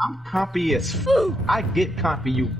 I'm compy as fuck. I get compy, you.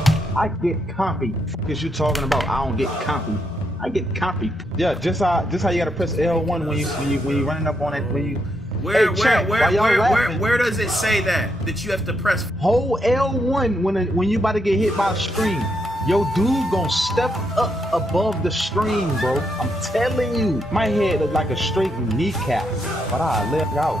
I get compy. Cause you talking about I don't get compy. I get compy. Yeah, just how just how you gotta press L1 when you when you when you running up on it when you Where Hey, where chat, where where, where where does it say that that you have to press? Hold L1 when it- when you about to get hit by a screen. Yo, dude gonna step up above the screen, bro. I'm telling you. My head look like a straight kneecap, but I left out.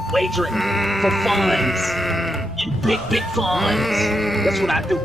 Wagering for funds. Big, big funds. That's what I do.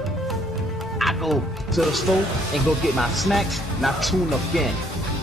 I go to the store and go get my snacks and I tune up again.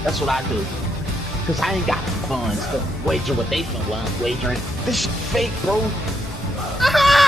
That's what I do. Cause I ain't got funds to wager what they while I'm wagering. This fake, bro.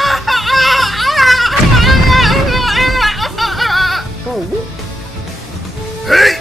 What? Hey!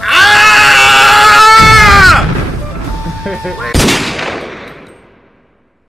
Ah!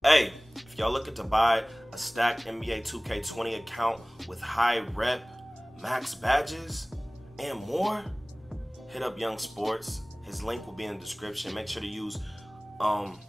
hey, if y'all looking to buy a stacked NBA 2K20 account with high rep, max badges, and more, hit up Young Sports. His link will be in the description. Make sure to use um,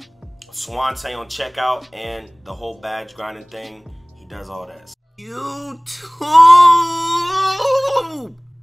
Swante on checkout and the whole badge grinding thing. He does all that. YouTube!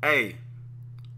Hey,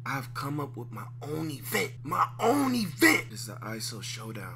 I've come up with my own event. My own event. This is the ISO Showdown.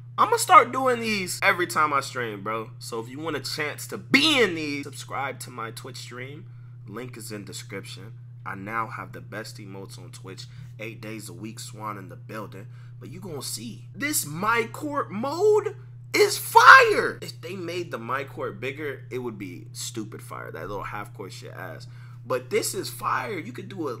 I'm gonna start doing these every time I stream, bro. So if you want a chance to be in these, subscribe to my Twitch stream. Link is in description. I now have the best emotes on Twitch. Eight days a week, Swan in the building. But you gonna see this my court mode is fire. If they made the my court bigger, it would be stupid fire. That little half court shit ass. But this is fire. You could do it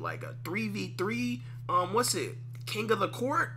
like a 3v3. Um, what's it? King of the court?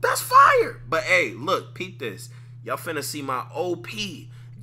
That's fire. But hey, look, peep this. Y'all finna see my OP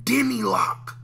Demi Lock.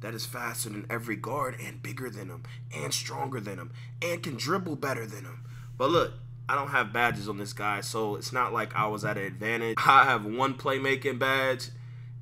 That is faster than every guard and bigger than him and stronger than him and can dribble better than him. But look, I don't have badges on this guy, so it's not like I was at an advantage. I have one playmaking badge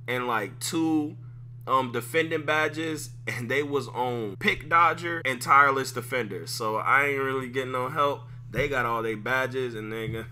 and like two um defending badges and they was on pick dodger and tireless defender. So I ain't really getting no help. They got all their badges and they got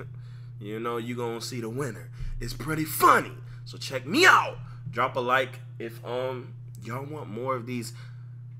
you know you gonna see the winner. It's pretty funny. So check me out. Drop a like if um y'all want more of these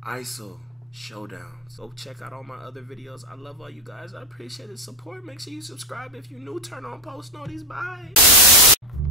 ISO showdowns. Go check out all my other videos. I love all you guys. I appreciate the support. Make sure you subscribe if you're new. Turn on post notices. Bye.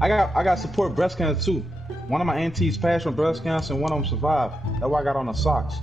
I got I got support breast cancer too. One of my aunties passed from breast cancer and one of them survived. That's why I got on the socks.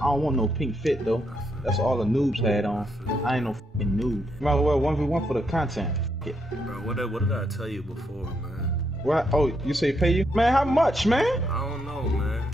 I don't want no pink fit though. That's all the noobs had on. I ain't no fucking noob. Might as well one v one for the content. Yeah. Bro, what did, what did I tell you before, man? What? Oh, you say pay you? Man, how much, man? I don't know, man.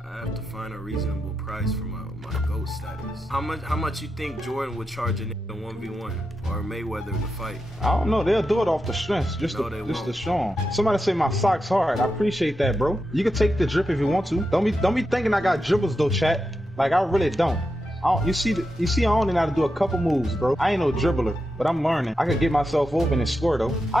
I have to find a reasonable price for my goat status. How much how much you think Jordan would charge a nigga one v one or Mayweather to fight? I don't know. They'll do it off the strength, just No, to they just to won't. show 'em. Somebody say my socks hard. I appreciate that, bro. You can take the drip if you want to. Don't be don't be thinking I got dribbles though, chat. Like I really don't. I don't you see you see I only know how to do a couple moves, bro. I ain't no dribbler, but I'm learning. I can get myself open and score though. I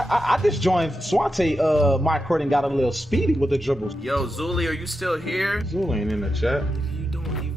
I, I just joined Swante uh my court and got a little speedy with the dribbles. Yo, Zuli, are you still here? Zulu ain't in the chat. You don't even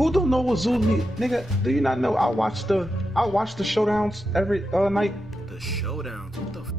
Who don't know what Zulu nigga? Do you not know? I watch the I watch the showdowns every uh, night. The showdowns. What the? F-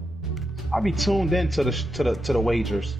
I be tuned in to the to the to the wagers.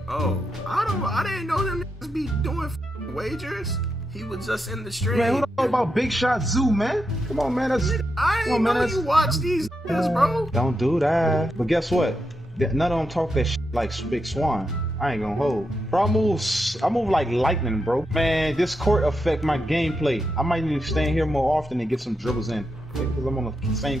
oh, I don't. I didn't know them niggas be doing f- wagers. He was just in the stream. Man, who don't know about Big Shot Zoo, man? Come on, man. That's I didn't man, know that's- you watch these niggas, bro. don't do that. But guess what? None of them talk that shit like Big Swan. I ain't gonna hold. Bro, I move, I move like lightning, bro. Man, this court affect my gameplay. I might need to stay in here more often and get some dribbles in. Because I'm on the same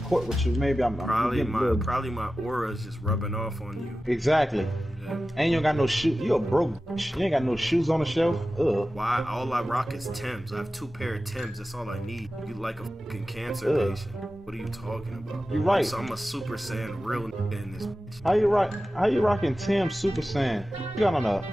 court with you. Maybe I'm, I'm Probably my good. probably my aura is just rubbing off on you. Exactly. Yeah. And you don't got no shoe. You a broke. You ain't got no shoes on the shelf. Ugh. Why all I rock is Tims. I have two pair of Tims. That's all I need. You like a fucking cancer Ugh. patient. What are you talking about? You right. So I'm a super saiyan real in this bitch. How you rock? How you rocking Tim Super Saiyan? You got on a.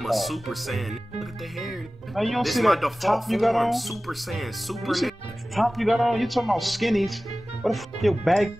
I'm a super saiyan. Look at the hair. Man, you don't This see my default top you got form. on? Super saiyan. Super You see top you got on? You talking about skinnies? What the fuck your bag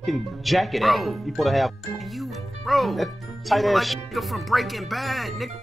fucking jacket Bro. at? You put a have You, bro. that tight you ass like from Breaking Bad, nigga.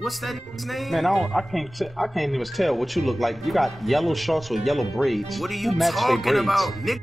What's that nigga's name? Man, I don't. I can't. T- I can't even tell what you look like. You got yellow shorts with yellow braids. What are you talking about, nigga?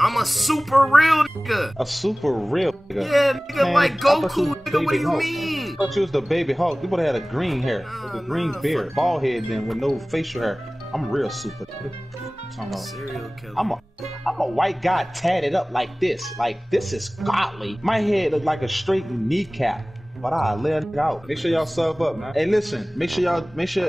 I'm a super real. nigga. A super real nigga. Yeah, nigga, Man, like I thought you Goku, nigga. What do you Hulk. mean? I thought you was the baby Hulk. You would have had a green hair, Nah, with a green nah, beard, bald head, then with no facial hair. I'm real super. Talking about- Serial killer. I'm a I'm a white guy tatted up like this. Like this is godly. My head look like a straight kneecap. But I let it out. Make sure y'all sub up, man. Hey, listen. Make sure y'all make sure.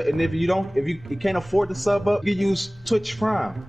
And if you don't, if you, you can't afford to sub up, you use Twitch Prime.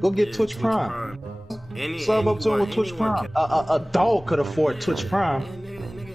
Go get Yeah, Twitch, Prime. Any, Sub up to him with Twitch Prime. A, a, a dog could afford Twitch Prime.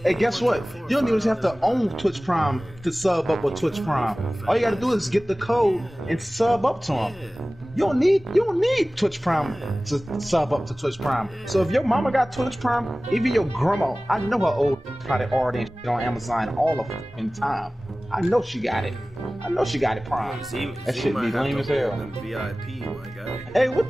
Yeah, nigga, nigga, Hey, guess what? You don't even have to own Twitch Prime to sub up with Twitch Prime. All you gotta do is get the code and sub up to him. Yeah. You don't need you don't need Twitch Prime to sub up to Twitch Prime. So if your mama got Twitch Prime, even your grandma, I know her old probably already and shit on Amazon all the fucking time. I know she got it. I know she got it Prime. That shit be lame as hell. VIP, my guy. Hey, what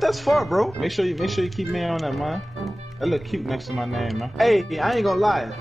that's for, bro? Make sure you make sure you keep me on that, man. That look cute next to my name, man. Hey, I ain't gonna lie.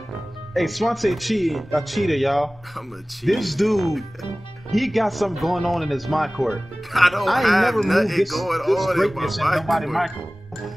Hey, Swante cheating, a cheater, y'all. I'm a cheat. This dude, he got something going on in his mind court. I don't I ain't have never nothing moved this, going this on in greatness in my nobody court. court.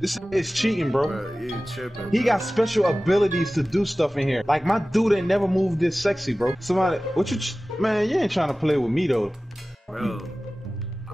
This is cheating, bro. Bro, you tripping. He bro. got special abilities to do stuff in here. Like my dude ain't never moved this sexy, bro. Somebody, what you, ch- man? You ain't trying to play with me though, Bro,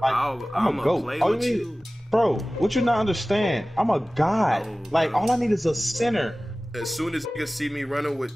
Like, I'll, I'm a I'm goat. play with you need- bro. What you not understand? I'm a god. No, like all I need is a center. As soon as niggas see me running with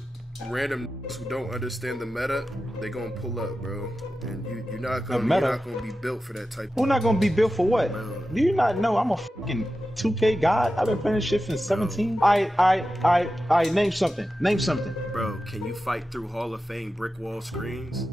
random who don't understand the meta, they gonna pull up, bro. And you, you're not gonna, you're not gonna be built for that type. We're not gonna be built for what? Do you not know I'm a fucking 2K god? I've been playing this shit since 17. I, I, I, I name something. Name something. Bro, can you fight through Hall of Fame brick wall screens?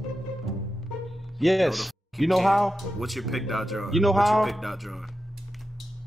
Yes. You know Can. how? What's your pick dodge on? You know What's how? your pick dodge on?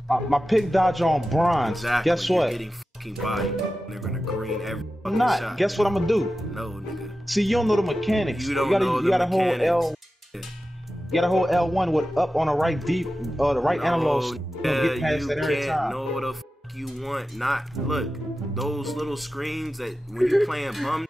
Uh, my pick dodger on bronze. Exactly. Guess what? Fucking body. They're gonna green every I'm not. shot. Guess what I'm gonna do? No, nigga. See, you don't know the mechanics. You don't gotta, know you the gotta hold mechanics. L. You gotta hold L1 with up on the right deep, uh, the right analog. No, You yeah, you can't know what the f- you want. Not look those little screens that when you're playing bum,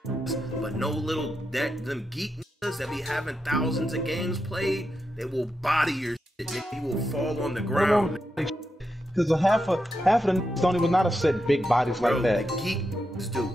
but no little that them geek that be having thousands of games played. They will body your shit. Nigga. You will fall on the ground. Because half of half of the don't even know how to set big bodies Bro, like that. the geek niggas do.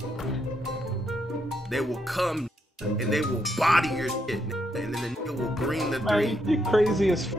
They will come and they will body your shit, and then the nigga will green the Man, three. you crazy as f-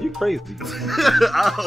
you crazy.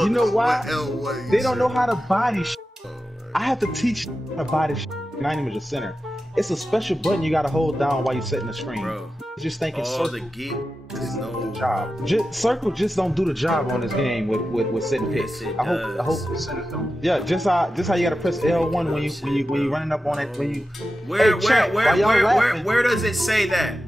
You know why? what hell what They don't know how to body. Sh- Oh. I have to teach how to body. Sh- and I ain't even the center. It's a special button you gotta hold down while you're setting the screen. Bro, Just thinking all circle the geek is no job. Just, circle just don't do the job on this game with with, with setting picks. Yes, I hope I hope centers don't. Yeah, just how just how you gotta press L one when you when you when you running up on it when you. Where, Hey, chat, where, where, where, where, where does it say that?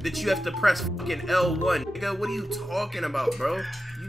That you have to press fucking L1, nigga? What are you talking about, bro?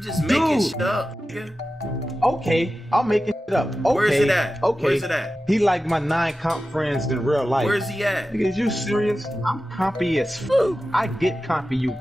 Just making Dude. shit up, nigga. Okay, I'm making it up. Okay, Where's it at? Okay, Where's it at? He like my nine comp friends in real life. Where's he at? Nigga, is you serious? I'm compy as fuck. I get compy, you.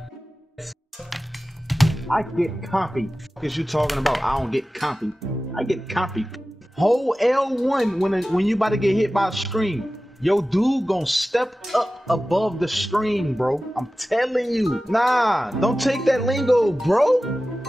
I get compy. Is you talking about? I don't get compy. I get compy. Whole L1 when a, when you about to get hit by a screen. Yo, dude gonna step up above the screen, bro. I'm telling you. Nah, don't take that lingo, bro.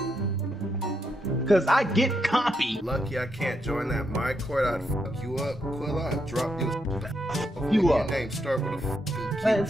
Cause I get compy. Lucky I can't join that my court. I'd fuck you up. Quill, I'd drop you. You Your up. name start with a. Man,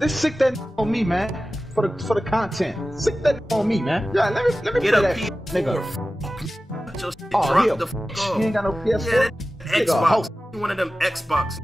let's sick that on me, man. For the for the content. Sick that on me, man. Yeah, let me let me Get play a that P4. nigga. Just Oh, drop the fuck He ain't got no PS4. Yeah, that Nigga, Xbox. One of them Xbox.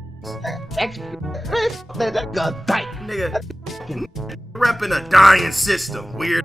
X, man, fuck that that gun tight. Nigga, repping a dying system. Weird.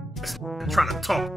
Trying to talk.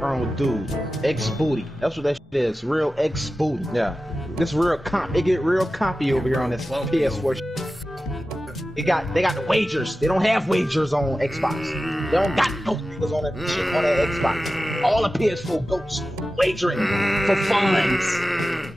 Earl dude, X booty. That's what that shit is. Real X booty. Yeah. This real comp. It get real compy over here on this Bumpy PS4. They got they got the wagers. They don't have wagers on Xbox. They don't got no niggas on that shit on that Xbox. All the PS4 goats wagering for funds.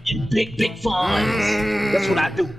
And big, big funds. That's what I do.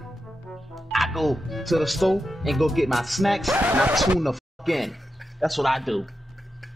I go to the store and go get my snacks and I tune the fuck in. That's what I do.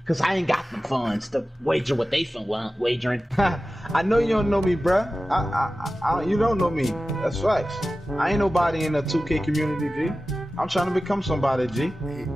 Cause I ain't got the funds to wager what they fin wagering. I know you don't know me, bruh. I, I, I, I, you don't know me. That's facts. I ain't nobody in the 2K community, G. I'm trying to become somebody, G.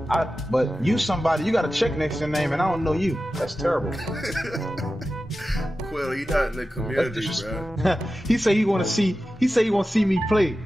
I, but you somebody, you got a check next to your name, and I don't know you. That's terrible. Quill. He not in the community, bro. he said he want to see. He said he want to see me play.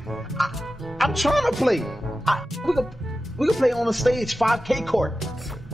I, am trying to play. I, we can we can play on the stage 5K court.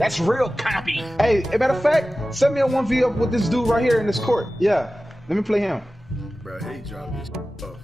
That's real copy. Hey, a matter of fact, send me a one v up with this dude right here in this court. Yeah, let me play him. Bro, he dropped his off.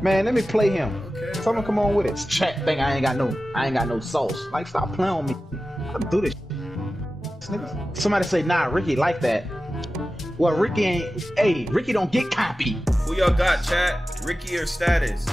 Man, let me play him. Okay. Someone come on with it. Chat thing I ain't got no I ain't got no sauce. Like stop playing on me. I do this. Somebody say, nah, Ricky like that. Well, Ricky ain't hey, Ricky don't get copy. Who y'all got, chat? Ricky or status?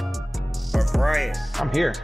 Or Brian? I'm here.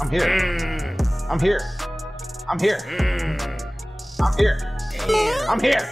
I'm here. Mm. I'm here. I'm here. Mm. I'm here. I'm here.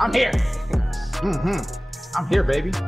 I'm here. Mm-hmm. I'm here, baby. On,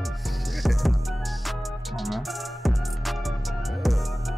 man.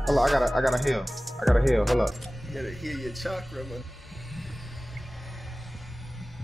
Hold on, I gotta, I gotta heal. I gotta heal. Hold up. You gotta heal your chakra, man.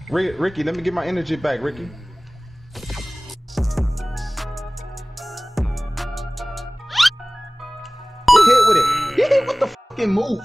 Rick, Ricky, let me get my energy back, Ricky. Hit with it. Hit with the fucking move.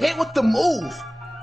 Get hit with the move.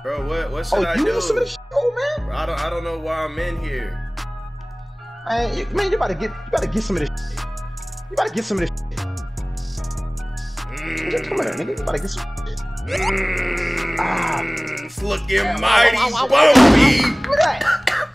Bro, what what should Oh, I you do? know some of this shit, oh man. I don't I don't know why I'm in here. Man, you, man, you gotta get, you gotta get some of this. Shit. You gotta get some of this. Shit. Mm. Come here, nigga. You gotta get some. Mm. Ah. It's looking mighty ow, ow, bumpy. Give me that.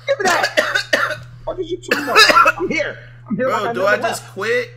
Give me that. What did you much? I'm here. I'm here. Bro, do I never just left. quit?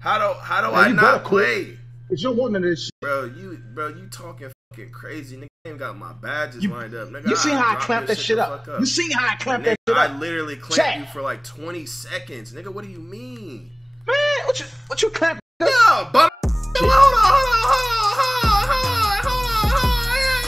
How do how do Man, I not quit. play? Cause you're wanting this shit. Bro, you bro, you talking fucking crazy. Nigga ain't got my badges You- lined up. Nigga, You seen how I clamped that shit the up? You seen how I clamped that shit up. I literally clamped you for like 20 seconds. Nigga, what do you mean? Man, what you what you clamped? Yeah, but hold on, hold on, hold on, hold on, hold on, hold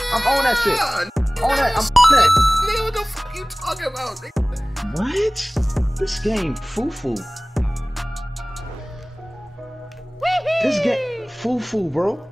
on. I'm on that shit. On that, I'm that. Nigga, what the fuck you talking about? Nigga? What? This game, foo-foo. This game, foo-foo, bro.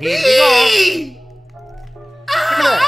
Here we go.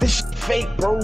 This shit fake, bro.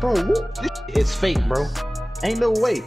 Bro. This is fake, bro. Ain't no way.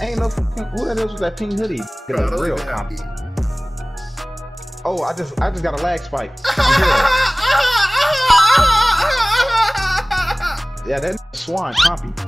Ain't no who that is with that pink hoodie? Bro, real copy. Oh, I just, I just got a lag spike. Yeah, that swan copy. Bye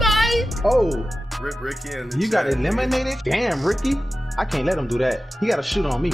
bye. Oh, Rip Ricky and you got chat. eliminated? Damn, Ricky. I can't let him do that. He got to shoot on me.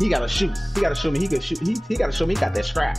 He got to shoot. He got to show me. He could shoot. He, he got to show me he got that strap.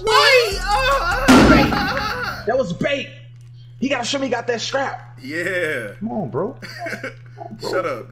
Wait! That was bait. He got to show me he got that strap. yeah. Come on, bro. Shut up.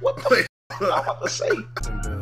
What the Wait. f- I'm about to say?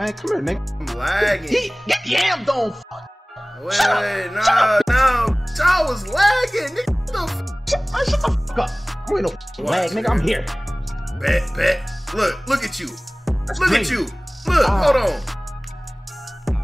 Man, come here, nigga. I'm lagging. He get yammed on. Wait, Shut up. wait, no, Shut up. no. I was lagging. Nigga, what the f- Shut, the fuck up. I ain't no lag, nigga. I'm here. Bet, bet. Look, look at you. That's Look at you. Look, Ah. hold on.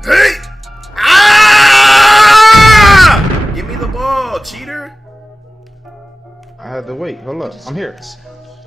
Hey! Ah! Give me the ball, cheater. I had to wait. Hold up. I'm here.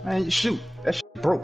Man, you shoot. That shit broke.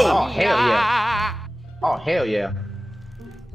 Oh, Oh! hell yeah. Oh, hell yeah.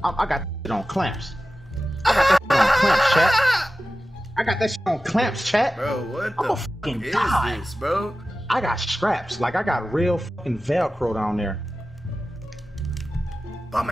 I, I got that shit on clamps. I got that shit on clamps, chat. I got that shit on clamps, chat. Bro, what the fucking fuck is die. this, bro? I got straps. Like, I got real fucking Velcro down there. Bum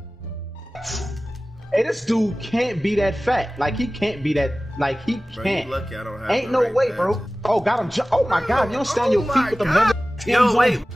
Hey, this dude can't be that fat. Like, he can't be that. Like, he Bro, can't. lucky I don't have Ain't no right way, bro. Oh, got him. Oh, my God. You don't stand oh on your Oh feet with God. heavy Timbs Yo, on.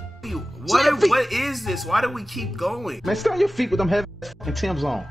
Wait. What, your feet. what is this? Why do we keep going? Man, stand on your feet with them heavy fucking Timbs on.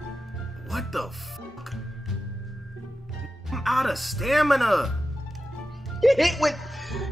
What the fuck? I'm out of stamina. Get hit with.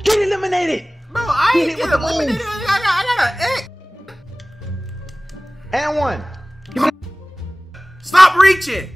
Get eliminated. Bro, I Hit ain't it get with the eliminated. move. I got, I got an X. And one. Stop reaching.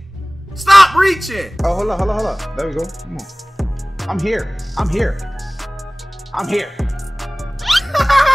Stop reaching. Oh, hold on, hold on, hold on. There we go. Come on. I'm here. I'm here. I'm here.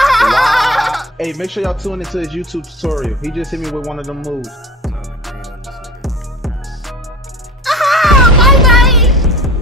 Wow. hey, make sure y'all tune into his YouTube tutorial. He just hit me with one of them moves.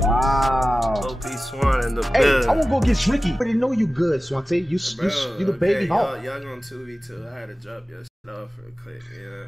Wow. OP Swan in the Hey, building. I want to go get Ricky. But they know you good, Swante. You, you, Bro, you the baby okay, Hulk. Y'all, y'all going 2v2. I had to drop your off real quick, yeah.